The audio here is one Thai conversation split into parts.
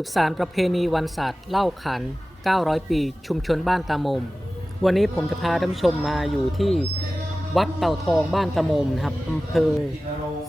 สืบสารประเพณีวันศาสตร์เล่าขัน 900 ปี ชุมชนบ้านตามม วันนี้ผมจะพาท่านผู้ชมมาอยู่ที่ วัดเต่าทองบ้านตามมนะครับอำเภอ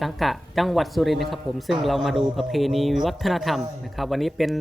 สังกะจังหวัดสุรินทร์นะครับ ผมซึ่งเรามาดูประเพณีวัฒนธรรมนะครับ วันนี้เป็น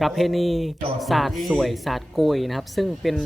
ประเพณีศาสตร์สวยศาสตร์โกยนะครับ ซึ่งเป็น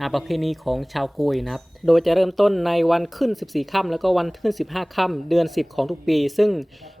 อาประเพณีของชาวโกยนะครับ โดยจะเริ่มต้นในวันขึ้น 14ค่ำแล้วก็วันขึ้น 15ค่ำเดือน 10 ของทุกปี ซึ่ง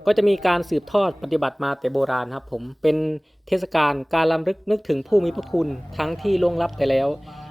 ก็จะมีการสืบทอดปฏิบัติมาแต่โบราณครับ ผมเป็นเทศกาลการรำลึกนึกถึงผู้มีพระคุณทั้งที่ล่วงลับไปแล้ว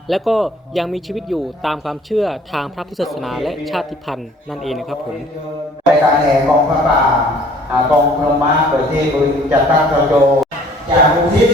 และก็ยังมีชีวิตอยู่ตามความเชื่อทางพระพุทธศาสนาและชาติพันธุ์นั่นเองนะครับผมรายการแห่กองพระป่าอ่ากองพลม้าโดยที่บุญจัดตั้งโจโจจากอุทิศ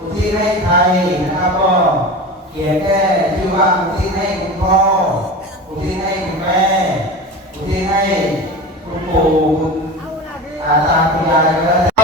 อุทิศให้ใครนะครับก็เขียนแค่ชื่อว่าอุทิศให้คุณพ่ออุทิศให้คุณแม่อุทิศให้คุณปู่คุณอาตาคุณยายก็แล้ว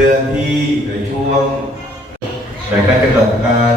หรือเพื่อนที่หรือช่วงหรือการจะเกิดการ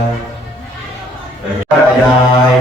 หรือการยาย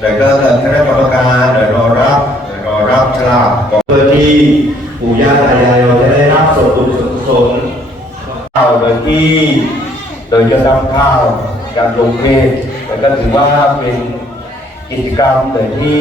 หรือก็คณะกรรมการหรือรอรับหรือรอรับฉลากของเพื่อที่ปู่ย่าตายายเราจะได้รับส่วนบุญส่วนกุศลข้าวโดยที่โดยจะทำข้าวการลงเพศแล้วก็ถือว่าเป็นกิจกรรมโดยที่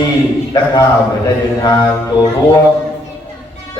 นักข่าวได้เดินทางตัวร่วม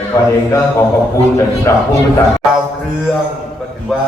แต่ก่อนเองก็ขอขอบคุณสำหรับผู้ประสานดาวเครื่องก็ถือว่า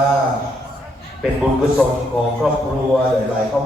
เป็นบุญกุศลของครอบครัวหลายๆครอบ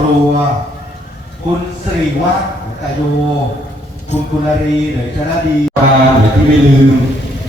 ครัวคุณสิริวัฒน์กาโยคุณคุณารีหรือชนะดีมาหรือที่ไม่ลืม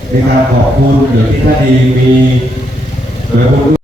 ในการขอบคุณหรือที่ท่านเองมีหรือคุณ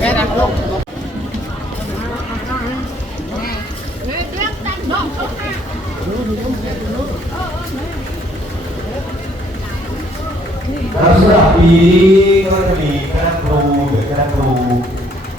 แล้วสำหรับ ปีนี้ก็จะมีคณะครูหรือคณะครู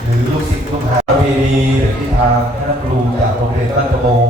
หรือลูกศิษย์ลูกหาประเพณีหรือที่ทางคณะครูจากโรงเรียนบ้านตะโมง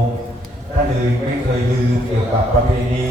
ท่านเลยไม่เคยลืมเกี่ยวกับประเพณี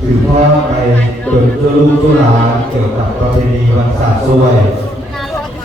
ถือว่าไปเปิดตัวลูกตัวหลานเกี่ยวกับประเพณีวันศาสตร์ด้วย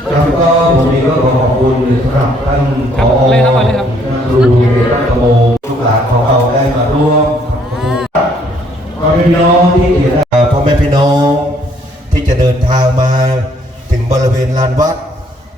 แล้วก็ผมเองก็ขอขอบคุณสำหรับท่านผอครับเลยครับคณะครูโรงเรียนบ้านตะโมงลูกหลานของเราได้มาร่วมทำบุญ พ่อแม่พี่น้องที่เห็นเอ่อพ่อแม่พี่น้องที่จะเดินทางมาถึงบริเวณลานวัด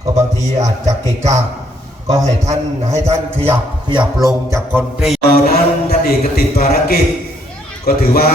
ก็บางทีอาจจะเกะกะก็ให้ท่านให้ท่านขยับขยับลงจากคอนกรีตตอนนั้นท่านเองก็ติดภารกิจ ก็ถือว่า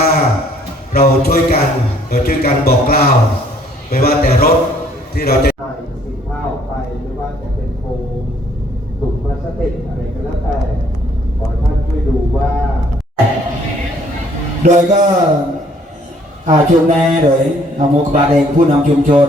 เราช่วยกันเราช่วยกันบอกกล่าว ไม่ว่าแต่รถที่เราจะใส่สีข้าวไปหรือว่าจะเป็นโฟมถุงพลาสติกอะไรก็แล้วแต่ขอให้ท่านช่วยดูว่า โดยก็อาชุมแน่โดยอามุกบาเองผู้นำชุมชน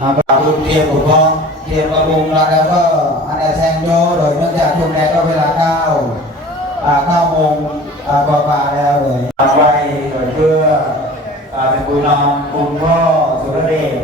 อาปราบลุงเทียนผมก็ เทียนประมุงแล้วก็อันแซงโยโดยเนื่องจากชุมแน่ก็เวลาเก้าเก้าโมงอ่ากว่าแล้วเลยไว้โดยเพื่อเป็นบุญนำคุณพ่อสุรเดช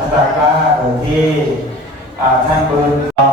สตากล้าโดยที่ท่านบุญอ่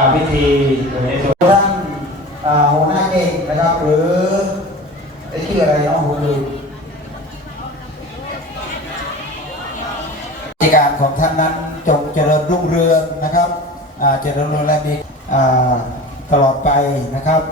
อพิธีโดยในส่วนท่านหัวหน้าเก่งนะครับหรือไอ้ชื่ออะไรเนาะผมลืมกิจการของท่านนั้น จงเจริญรุ่งเรืองนะครับเจริญรุ่งเรืองและมีตลอดไปนะครับ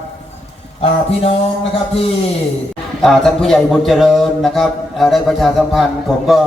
พี่น้องนะครับที่ท่านผู้ใหญ่บุญเจริญนะครับได้ประชาสัมพันธ์ผมก็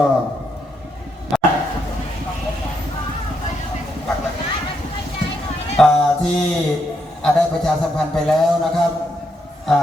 ที่ได้ประชาสัมพันธ์ไปแล้วนะครับ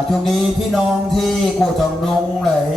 ช่วงนี้พี่น้องที่กู่จองดงเลย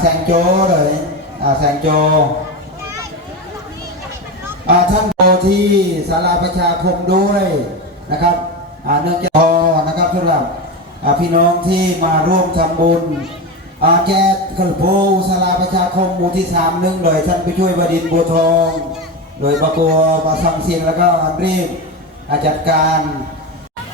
แซงโจเลยแซงโจ ท่านโอที่ศาลาประชาคมด้วยนะครับเนื่องจากพอนะครับสำหรับพี่น้องที่มาร่วมทำบุญอ่าแก้ขลโพศาลาประชาคมหมู่ที่สามหนึ่งเลยท่านไปช่วยบดินทร์บัวทอง โดยประกัวมาสังเสียงแล้วก็อันรีบอาจัดการ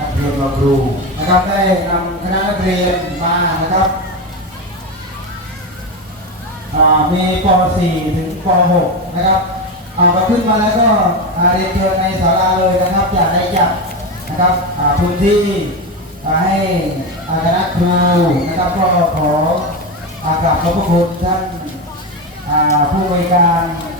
นักเรียนมาครูนะครับได้นำคณะนักเรียนมานะครับมีป .4 ถึงป .6 นะครับ พอขึ้นมาแล้วก็อาเรียนเชิญในศาลาเลยนะครับอย่าได้จัดนะครับอาพื้นที่ให้อ่าคณะครูนะครับก็ขอกราบขอบพระคุณท่านอาผู้บริการ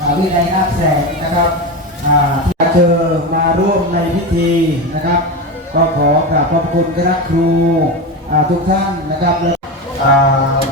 อาวินัยนาคแสงนะครับอาที่เจอมาร่วมในพิธีนะครับ ก็ขอกราบขอบคุณคณะครูอาทุกท่านนะครับและอา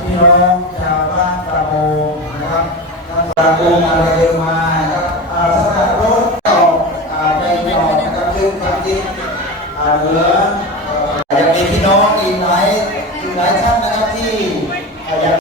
พี่น้องชาวบ้านประโมงนะครับท่านประโมงอะไรเดินมานะครับอ่าสกัดรถออกอ่าไปไม่ออกนะครับซึ่งความจริงอ่าเหลืออ่ายังมีพี่น้องอีกหลายอีกหลายท่านนะครับที่อ่ายัง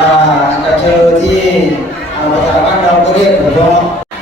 อ่าจะเจอที่อ่าภาษาบ้านเราก็เรียกผมว่า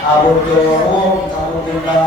อาบุญโยร่วมทำบุญเป็นบา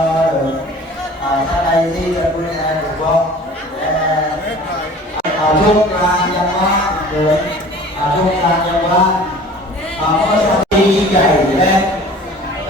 อ่าท่านใดที่จะบริหารผมว่าเอ่อ อาช่วงกลางยังว่างเดินอาช่วงกลางยังว่างอาเพราะว่าปีใหญ่และ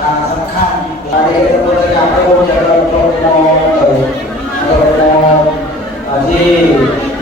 อ่าสำคัญอาเด็กตัวอย่างพระองค์จะเริ่มต้นมองเอ่ยเริ่มมองอ่าที่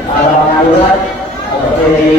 อาเราอนุรักษ์อ่าประเพณี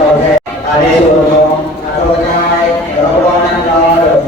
ต่อแทนอาในส่วนของอาตัวกายเรารอนั่งรอเลย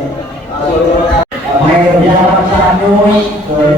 อาส่วนของการอ่าให้ยาการนุ้ยเลย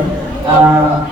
อ่า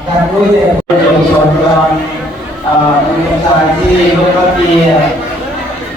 การนุ้ยเนี่ยเป็นส่วนก่อน อ่ามีกำลังที่รถก็มี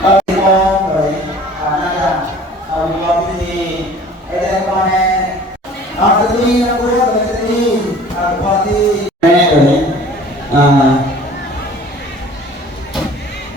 เออมองเลยอ่าน่าจะเอามีความพิธีไอ้แดงมาแน่อ่าสตรีนะคุณว่าเป็นสตรีอ่าพอ ที่แม่เลยอ่า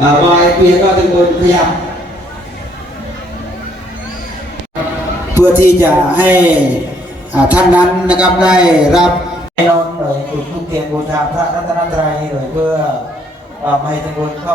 อ่าบอยเปียก็ถึงบนขยับ เพื่อที่จะให้ท่านนั้นนะครับได้รับให้นอนเลยจุดทุกเทียนบูชาพระรัตนตรัยเลยเพื่อไม่ให้ท่านบนเข้า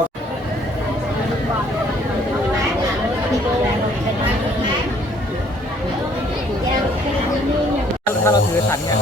ถ้าเราถือสันเนี่ย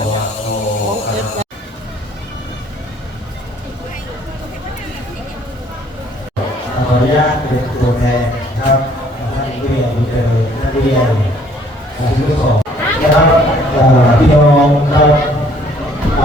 ขออนุญาตเป็นตัวแทนครับท่านผู้ใหญ่ผู้เจริญท่านผู้ใหญ่ท่านผู้ของนะครับพี่น้องครับ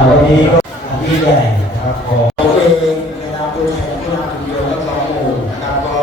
วันนี้ก็พี่ใหญ่ครับของผมเองในนามตัวแทนผู้นำชุมชนและสองหมู่นะครับก็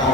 อ่า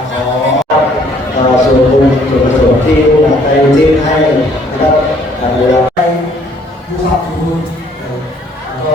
ขอส่วนบุญส่วนกุศลที่ผู้นำใจที่ให้นะครับอ่าเวลาให้ผู้ขับบุญแล้วก็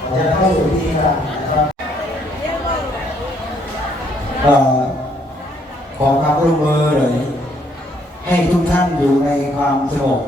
ขอจะเข้าสู่พิธีการนะครับ เอ่อขอความร่วมมือเลย ให้ทุกท่านอยู่ในความสงบ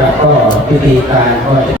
ครับก็พิธีการก็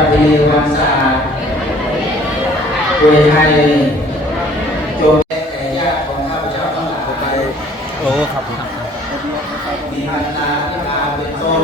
ประเพณีวันศาสตร์โดยให้จงแก่ญาติของข้าพเจ้าทั้งหลายไปโอ้ครับมีพันนาที่มาเป็นต้น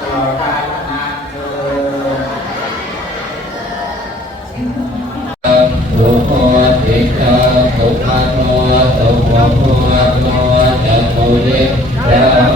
ตลอดกาลนานเถิดสุโคติกาสุภาโนสุภะโพโนจักขุริยะวะม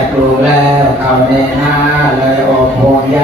ปลปลูกแล้วเขาในหน้าเลยอบพวงใย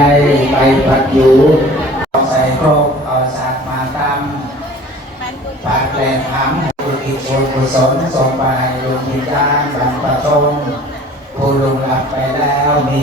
ไปผัดอยู่เอาใส่ครกเอาสากมาตำปากแหลมหำบุญอิบุญกุศลส่งไปดวงวิญญาณบรรพชนผู้ลงหลับไปแล้วมี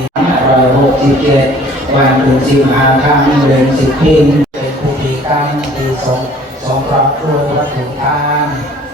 ร้อยหกสิบเจ็ดวันถึงสิบห้าครั้งเดือนสิบพิมเป็นผู้พิการที่สงสงเคราะห์ด้วยวัตถุทาน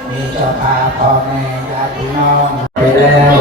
มีเจ้าพาพ่อแม่ญาติน้องไปแล้ว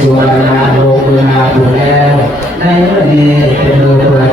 ชวนนาโลกุนาบุแล้วในเมื่อนี้เป็นเรือเปิด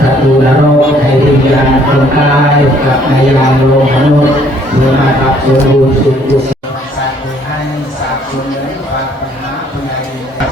ประตูนรกให้วิญญาณคนกายกับในยานโลกมนุษย์เพื่อมาทับส่วนบุญสุขกุศลสร้างบุญให้สร้างส่วนเหนือฝากไปหาผู้ใหญ่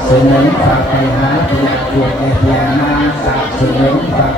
ส่วนเหนือฝากไปหาผู้ใหญ่ดวงในพญานาคสร้างส่วนเหนือฝาก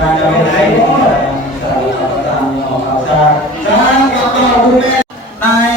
การไปไหนสร้างสร้างสร้างสาธุกับเราคุณแม่นาย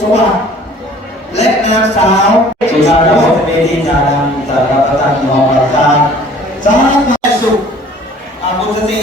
สุขสวัสดิ์และนางสาวสุดท้ายแล้วเวทีทางสำหรับทางมอกัสาสาธุแม่สุขอาบุญสติ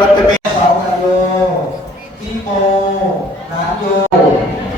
วัตเมสองกันโยพี่โมหลานโย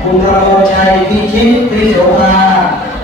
คุณพระโอชัยพิชิตพิโสภา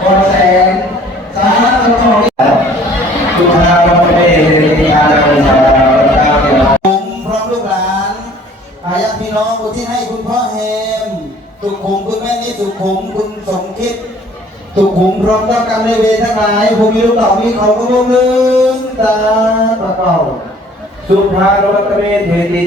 พรแสงสาธุต่อทุกทางเราไม่ได้เรียนอาจารย์สาวตามเราผมพร้อมลูกหลานอาญาพี่น้องอุทิศให้คุณพ่อเฮมสุขุมคุณแม่นิสุขุมคุณสมคิดสุขุมพร้อมกับกรรมในเวรทั้งหลายผมมีลูกเต่ามีเขาก็ร่วมนึงตาประกอบ สุภาวัตเมธเทติ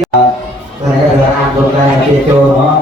ในกระอ่านบทแรกเจโจเนาะ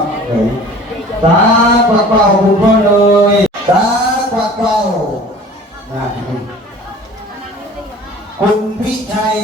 ตาประกอบคุณพ่อเลยตาประกอบนะคุณพิชัย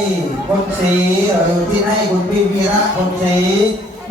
คนศรีเออที่ให้คุณพี่วีระคนศรี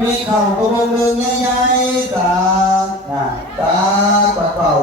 มีเขาก็ร่วมนึงใหญ่ๆตาตาประกอบ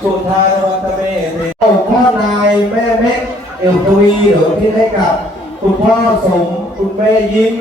สุทานวัตเมธเทโอ้พ่อนายแม่เม็กเอลทวีหรือที่ให้กับ คุณพ่อสมคุณแม่ยิ้ม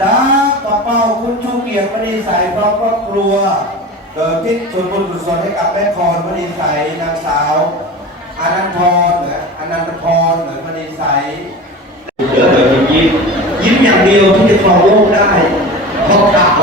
จ้าป้าเป้าคุณชูเกียรติมณีใสพร้อมครอบครัวเกิดที่ส่วนบุญกุศลให้กับแม่คอนมณีใสนางสาวอนันทรหรืออนันตพรหรือมณีใสเดี๋ยวแต่ยิ้มยิ้มอย่างเดียวที่จะครองโลกได้เพราะขาว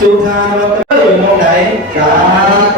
สุธานวัตเตอร์อยู่มองไหนสา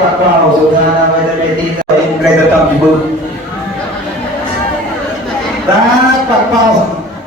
ปะเป่าสุธานาวัจเมติสอินไรตะตัมจิบุญ ตาปักเป่า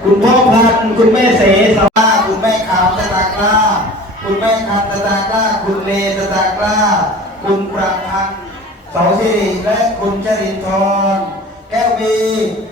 คุณพ่อพันธุ์คุณแม่เสสาวาคุณแม่ขาวตะตากล้า คุณแม่คันตะตากล้า คุณเลตะตากล้า คุณประพันธ์เสาสิริและคุณจรินทร์แก้วมี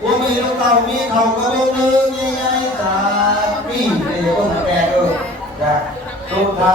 ว่ามีลูกเต่ามีเขาก็ลูกนึงใหญ่ๆสาปีเดี๋ยวก็มาแก่เออจ้ะสุธา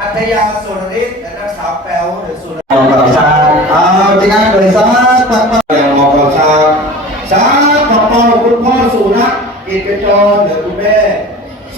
อัธยาสุรฤทธิ์และนางสาวแป๋วหรือสุรมองกับชาเอาจริงๆเลยสาปักเป่าอย่างมอง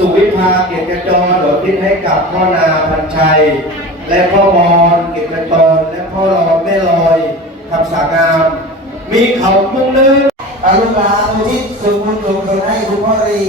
สุวิภาเกียรติจรดดทิศให้กับพ่อนาพันชัย และพ่อมอนเกียรติจรและพ่อรอแม่ลอยคำสางาม มีเขาเมืองนึงอารุณาอุทิศส่วนบุญส่วนกุศลให้คุณพ่อรี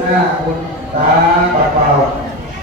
หน้าคุณตาปากเปล่า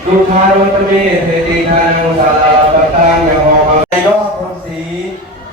ดูทารุตเมเทติทานุสาราปตังยาหอมนายดคนสี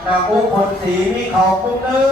นางอุ้คนสีมีเขาเมืองนึง